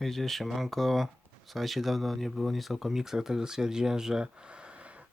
Wiecie, siemanko. Słuchajcie, dawno nie było nic o komiksach, także stwierdziłem, że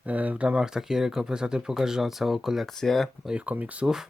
e, w ramach takiej rekompensaty pokażę wam całą kolekcję moich komiksów.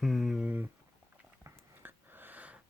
Hmm.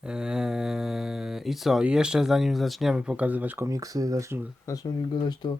Eee, I co? I jeszcze zanim zaczniemy pokazywać komiksy, zaczniemy, zaczniemy gadać, to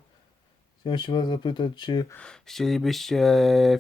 chciałem się was zapytać, czy chcielibyście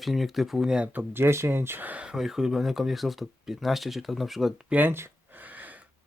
filmik typu, nie top 10 moich ulubionych komiksów, top 15, czy tak na przykład 5?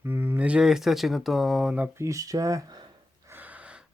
Mm, Jeżeli chcecie, no to napiszcie.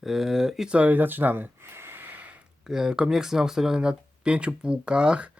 Yy, I co, i zaczynamy. Yy, Komiksy mam ustawione na pięciu półkach.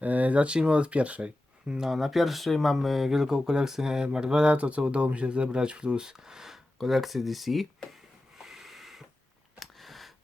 Yy, Zacznijmy od pierwszej. No, na pierwszej mamy wielką kolekcję Marvela, to co udało mi się zebrać, plus kolekcję DC.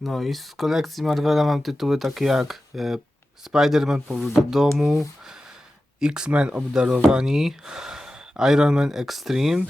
No i z kolekcji Marvela mam tytuły takie jak Spider-Man Powrót do domu, X-Men Obdarowani, Iron Man Extreme,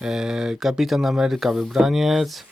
e, Kapitan Ameryka Wybraniec,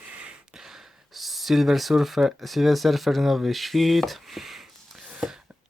Silver Surfer, Silver Surfer Nowy Świt,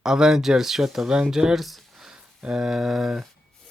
Avengers Świat Avengers, e,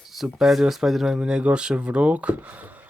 Superior Spider-Man Najgorszy Wróg,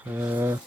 e,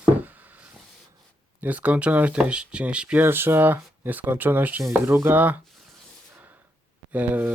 Nieskończoność część, część pierwsza, Nieskończoność część druga,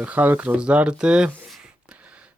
Hulk rozdarty,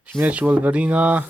Śmierć Wolverina,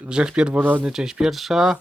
Grzech Pierworodny, część pierwsza.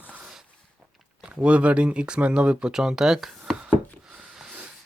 Wolverine X-Men Nowy Początek.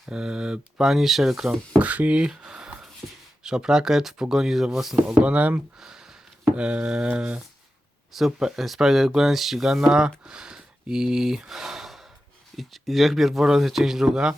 E, Punisher Krąg Krwi. Shopracket w pogoni za własnym ogonem. E, Super, e, Spider-Gwen ścigana i, i, i Grzech Pierworodny, część druga.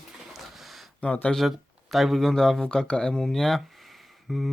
No, także tak wygląda WKKM u mnie.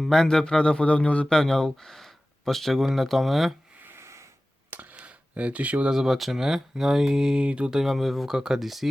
Będę prawdopodobnie uzupełniał poszczególne tomy. E, Czy się uda, zobaczymy. No i tutaj mamy WKK DC.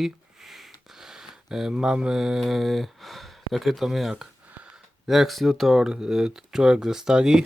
E, Mamy takie tomy jak Lex Luthor, e, Człowiek ze stali.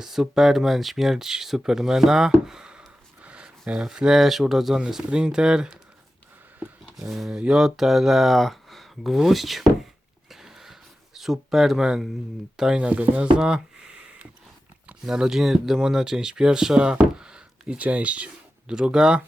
Superman, śmierć Supermana. Flash, urodzony Sprinter. JLA, Gwóźdź. Superman, tajna geneza. Narodziny demona, część pierwsza i część druga.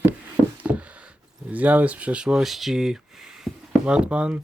Zjawy z przeszłości Batman,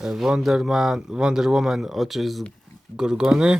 e, Wonderman, Wonder Woman, oczy z Gorgony.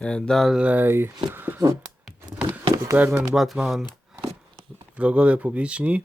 E, Dalej Superman, Batman, wrogowie publiczni.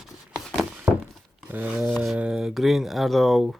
E, Green Arrow,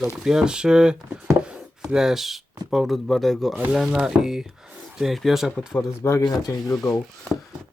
rok pierwszy. Flash, powrót Barego Allena i część pierwsza potwory z Bargain, na część drugą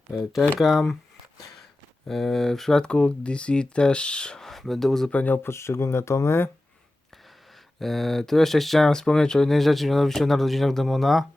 e, czekam. E, w przypadku DC też będę uzupełniał poszczególne tomy. E, tu jeszcze chciałem wspomnieć o jednej rzeczy, mianowicie o narodzinach demona.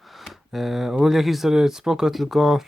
Ogólnie historia jest spoko, tylko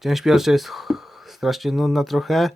część pierwsza jest strasznie nudna trochę.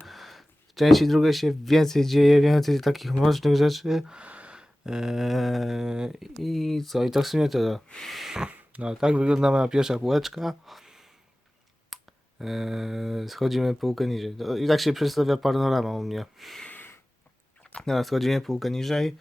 W części drugiej się więcej dzieje, więcej takich mrocznych rzeczy. I co? I tak w sumie tyle. No, tak wygląda moja pierwsza półeczka. Eee, schodzimy półkę niżej. No, I tak się przedstawia panorama u mnie. Teraz schodzimy półkę niżej.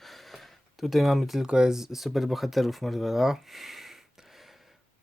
Tutaj mamy tylko z superbohaterów Marvela.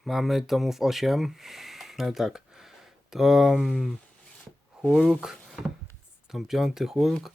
Mamy tomów 8. No tak. Tom Hulk. Tom piąty Hulk.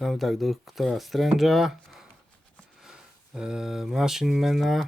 Mamy tak, doktora Strange'a. e, Machine Mana,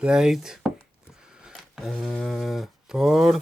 Blade, e, Thor,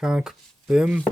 Hank Pym,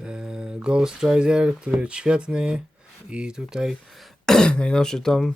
e, Ghost Rider, który jest świetny i tutaj najnowszy tom,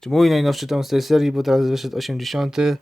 czy mój najnowszy tom z tej serii, bo teraz wyszedł 80. E,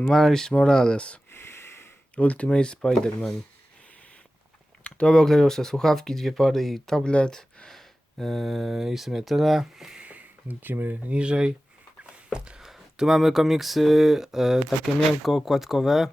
Miles Morales, Ultimate Spider-Man. To obok leżą sobie słuchawki, dwie pary i tablet. Yy, I w sumie tyle. Idziemy niżej. Tu mamy komiksy e, takie miękko okładkowe.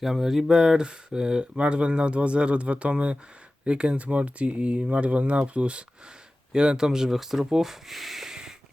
Tu mamy Rebirth, e, Marvel Now 2.0, dwa tomy, Rick and Morty i Marvel Now plus jeden tom żywych strupów.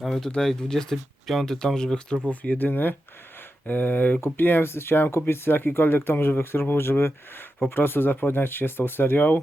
Mamy tutaj 25 tom żywych strupów, jedyny. E, kupiłem, chciałem kupić jakikolwiek tom żywych strupów, żeby po prostu zapoznać się z tą serią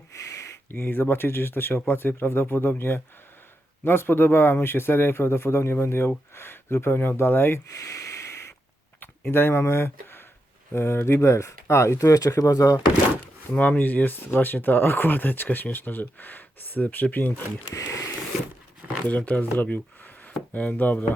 i zobaczyć, czy to się opłaca i prawdopodobnie no spodobała mi się seria i prawdopodobnie będę ją zupełniał dalej. I dalej mamy e, Rebirth. A i tu jeszcze chyba za nami jest właśnie ta okładeczka śmieszna, że z przypinki. Którą teraz zrobił. E, dobra,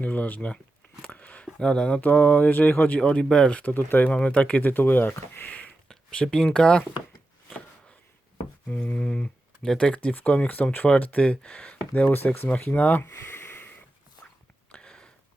nieważne. Dobra, no to jeżeli chodzi o Rebirth, to tutaj mamy takie tytuły jak Przypinka, mm, Detective Comics tom czwarty, Deus Ex Machina.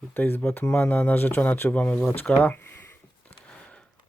Tutaj z Batmana narzeczona Czubamywaczka.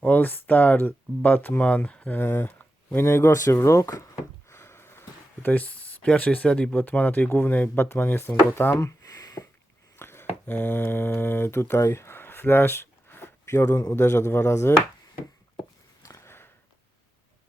All Star Batman, e, mój najgorszy wróg. Tutaj z pierwszej serii Batmana, tej głównej, Batman jestem Gotham. E, tutaj Flash, piorun uderza dwa razy.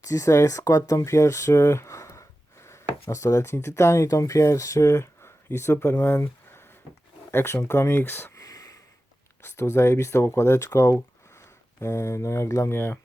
Suicide Squad tom pierwszy, Nastoletni Tytani tom pierwszy i Superman Action Comics z tą zajebistą okładeczką. E, No jak dla mnie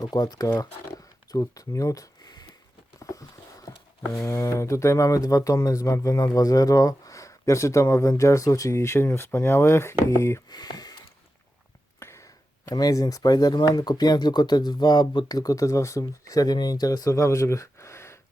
okładka cud miód. E, Tutaj mamy dwa tomy z Marvela 2.0. Pierwszy tom Avengersów, czyli Siedmiu Wspaniałych i Amazing Spider-Man. Kupiłem tylko te dwa, bo tylko te dwa serie mnie interesowały, żeby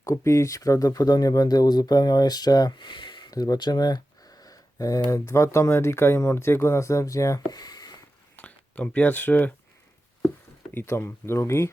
kupić. Prawdopodobnie będę uzupełniał jeszcze. Zobaczymy. E, Dwa tomy Ricka i Mortiego następnie. Tom pierwszy i tom drugi.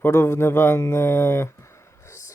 Porównywalny,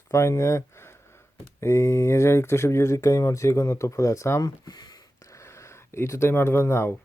fajny. I jeżeli ktoś lubi Ricka i Mortiego, no to polecam. I tutaj Marvel Now.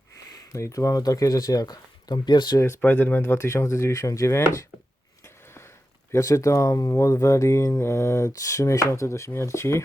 No i tu mamy takie rzeczy jak tom pierwszy Spider-Man 2099. Pierwszy tom Wolverine e, 3 miesiące do śmierci.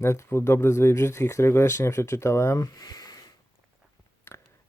Deadpool dobry, zły i brzydki, którego jeszcze nie przeczytałem.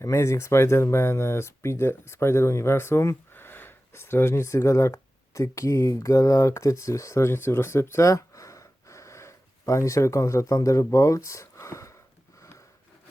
Amazing Spider-Man e, Spider, Spider Universum. Strażnicy Galaktyki Galaktycy Strażnicy w rozsypce. Punisher kontra Thunderbolts.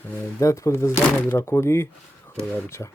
E, Deadpool wyzwanie Drakuli. Cholercza.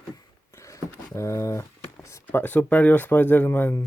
E, Sp- Superior Spider-Man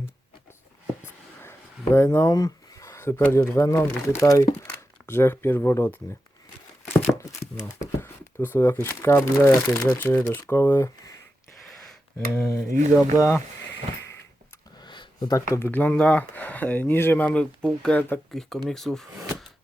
Venom. Superior Venom i tutaj grzech pierworodny. No. Tu są jakieś kable, jakieś rzeczy do szkoły. Yy, I dobra. To tak to wygląda. Yy, Niżej mamy półkę takich komiksów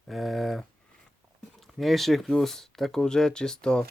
e, mniejszych plus taką rzecz jest to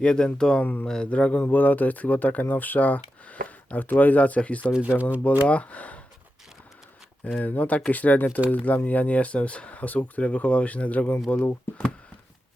jeden tom e, Dragon Balla, to jest chyba taka nowsza aktualizacja historii Dragon Balla. E, No takie średnie to jest dla mnie, ja nie jestem z osób, które wychowały się na Dragon Ballu.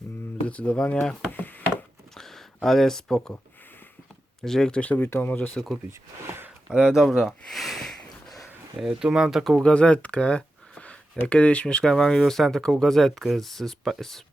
Mm, Zdecydowanie. Ale jest spoko. Jeżeli ktoś lubi, to może sobie kupić. Ale dobra. E, Tu mam taką gazetkę. Ja kiedyś mieszkałem w Anglii, dostałem taką gazetkę z, z, z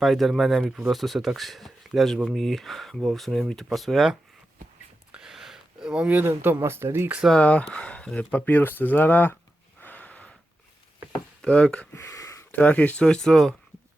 Spider-Manem i po prostu sobie tak leży, bo mi, bo w sumie mi to pasuje. Mam jeden tom Asterixa, e, Papirus Cezara. Tak. To jakieś coś, co...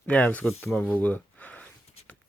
Nie wiem skąd to mam w ogóle.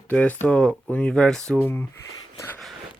To jest to uniwersum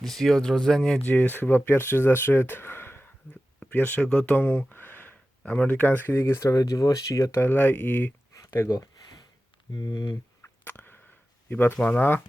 DC Odrodzenie, gdzie jest chyba pierwszy zeszyt pierwszego tomu Amerykańskiej Ligi Sprawiedliwości, JLA i tego mm, i Batmana.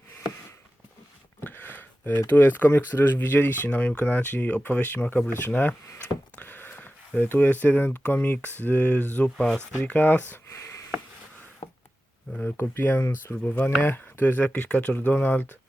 Y, Tu jest komiks, który już widzieliście na moim kanale, czyli opowieści makabryczne. Y, Tu jest jeden komiks Zupa Strikas. Y, Kupiłem spróbowanie. Tu jest jakiś Kaczor Donald,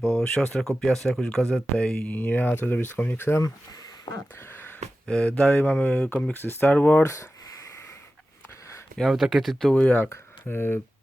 bo siostra kupiła sobie jakąś gazetę i nie miała co zrobić z komiksem. Dalej mamy komiksy Star Wars. Miały takie tytuły jak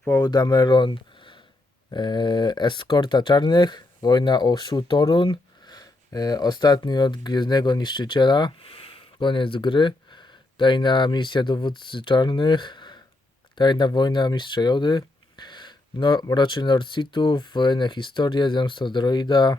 Paul Dameron e, Eskorta Czarnych, Wojna o Shu Torun, e, Ostatni od Gwiezdnego Niszczyciela, Koniec gry, Tajna misja Dowódcy Czarnych, Tajna wojna Mistrza Jody, no, Mroczny Lord Sithów, Wojenne historie, Zemsta Droida,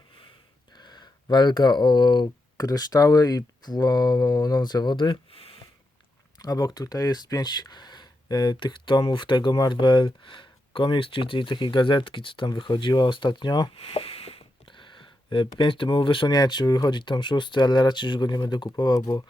Walka o kryształy i płonące wody. Obok tutaj jest pięć e, tych tomów tego Marvel Comics, czyli tej takiej gazetki, co tam wychodziła ostatnio. E, Pięć tomów wyszło, nie czy wychodzi tom szósty, ale raczej już go nie będę kupował, bo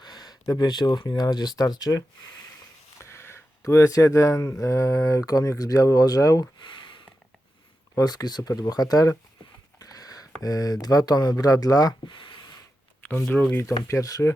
te pięć tomów mi na razie starczy. Tu jest jeden e, komiks Biały Orzeł. Polski superbohater. E, dwa tomy Bradla. Tom drugi, tom pierwszy.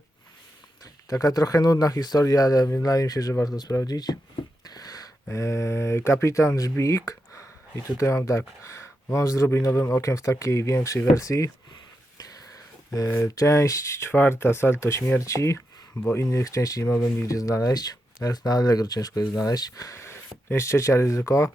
Taka trochę nudna historia, ale wydaje mi się, że warto sprawdzić. E, Kapitan Żbik. I tutaj mam tak. Wąż z rubinowym okiem w takiej większej wersji. E, Część czwarta Salto Śmierci, bo innych części nie mogłem nigdzie znaleźć. Nawet na Allegro ciężko jest znaleźć. Część trzecia Ryzyko.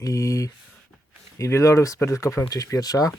I, i Wieloryb z peryskopem część pierwsza.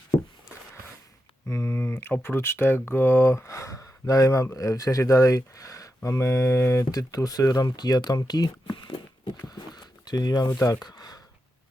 Mm, oprócz tego dalej mam, e, w sensie dalej mamy tytusy Romki i Atomki. Czyli mamy tak.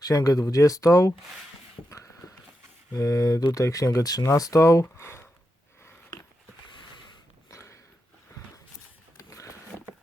Księgę 20. Yy, tutaj księgę 13.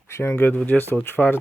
Księgę 24.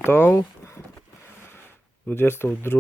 22.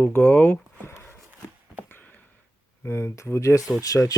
yy, 23.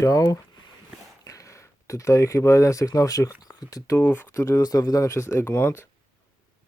Tutaj chyba jeden z tych nowszych tytułów, który został wydany przez Egmont.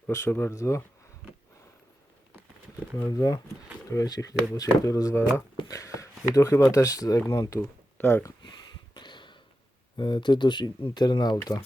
Proszę bardzo. Proszę bardzo. Czekajcie chwilę, bo się to rozwala. I tu chyba też z Egmontu. Tak. E, Tytuł Internauta.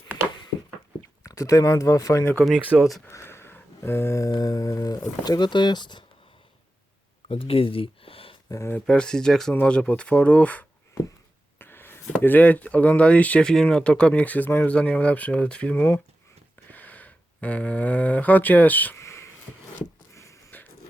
Tutaj mam dwa fajne komiksy od... E, od czego to jest? Od Gildii. E, Percy Jackson Morze Potworów. Jeżeli oglądaliście film, no to komiks jest moim zdaniem lepszy od filmu. Chociaż...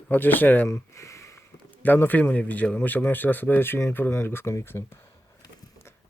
Chociaż nie wiem. Dawno filmu nie widziałem. Musiałbym jeszcze raz obejrzeć i porównać go z komiksem.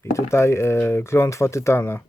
I tutaj e, Klątwa Tytana.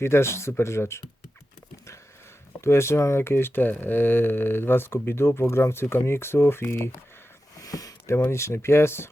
I też super rzecz. Tu jeszcze mam jakieś te e, dwa Scooby-Doo, pogromcy komiksów i demoniczny pies.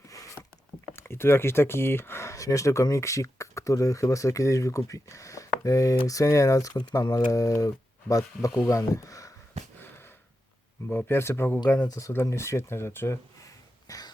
I tu jakiś taki śmieszny komiksik, który chyba sobie kiedyś wykupi. E, w sumie nie wiem skąd mam, ale ba Bakugany. Bo pierwsze Bakugany to są dla mnie świetne rzeczy.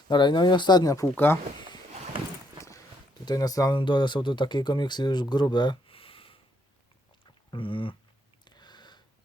Dobra, no i ostatnia półka. Tutaj na samym dole są to takie komiksy już grube. Mm.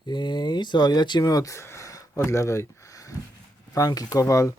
I, co, lecimy od, od lewej. Funky Kowal.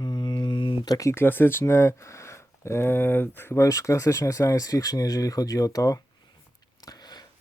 Mm, taki klasyczny, e, chyba już klasyczny science fiction, jeżeli chodzi o to.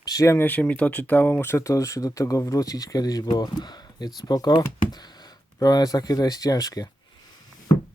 Przyjemnie się mi to czytało, muszę to się do tego wrócić kiedyś, bo jest spoko. Problem jest taki, to jest ciężkie.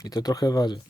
I to trochę waży.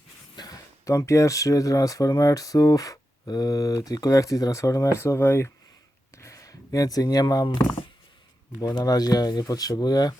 Tom pierwszy Transformersów, yy, tej kolekcji Transformersowej. Więcej nie mam, bo na razie nie potrzebuję.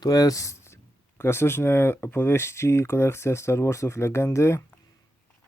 Tu jest klasyczne opowieści, kolekcja Star Warsów Legendy.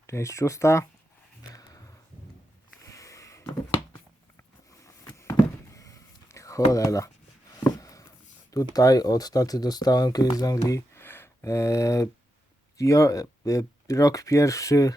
Część szósta. Cholera. Tutaj od taty dostałem kiedyś z Anglii. E, e, rok pierwszy,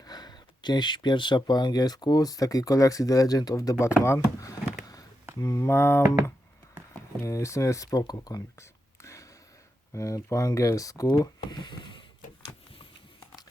część pierwsza po angielsku z takiej kolekcji The Legend of the Batman. Mam. E, w sumie spoko komiks. Po angielsku.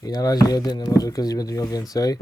I na razie jedyny, może kiedyś będę miał więcej.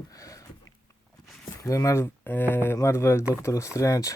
Marvel Doctor Strange.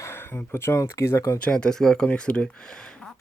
Początki, zakończenia. To jest chyba komiks, który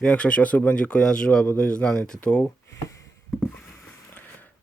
większość osób będzie kojarzyła, bo dość znany tytuł.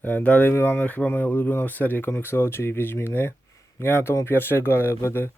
E, Dalej my mamy chyba moją ulubioną serię komiksową, czyli Wiedźminy. Nie mam tomu pierwszego, ale będę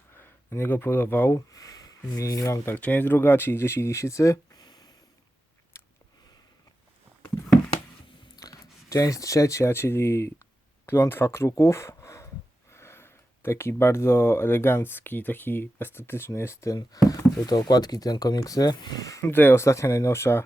na niego polował. I mam tak, część druga, czyli Dzieci Lisicy. Część trzecia, czyli Klątwa Kruków. Taki bardzo elegancki, taki estetyczny jest ten, to okładki, ten komiksy. Tutaj ostatnia, najnowsza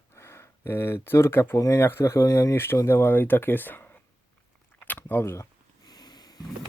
e, Córka Płomienia, która chyba mnie nie wciągnęła, ale i tak jest dobrze.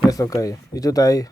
Jest ok. I tutaj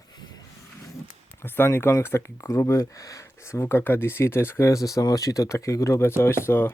ostatni komiks taki gruby z WKK DC, to jest Kryzys Samości, to takie grube coś, co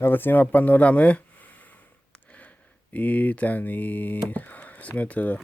nawet nie ma panoramy. I ten, i w sumie tyle.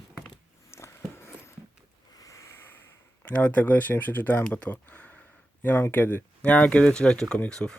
Nawet tego jeszcze nie przeczytałem, bo to nie mam kiedy. Nie mam kiedy czytać tych komiksów.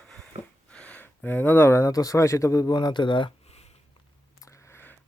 E, No dobra, no to słuchajcie, to by było na tyle.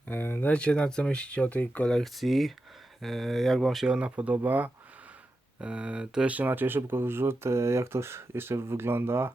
E, Dajcie na co myślicie o tej kolekcji. E, Jak wam się ona podoba. Tu jeszcze macie szybko wrzut, jak to jeszcze wygląda.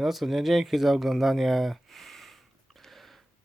No co, nie, dzięki za oglądanie.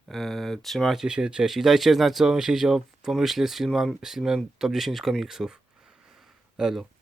E, trzymajcie się, cześć. I dajcie znać, co myślicie o pomyśle z, filmem z filmem Top 10 komiksów. Elo.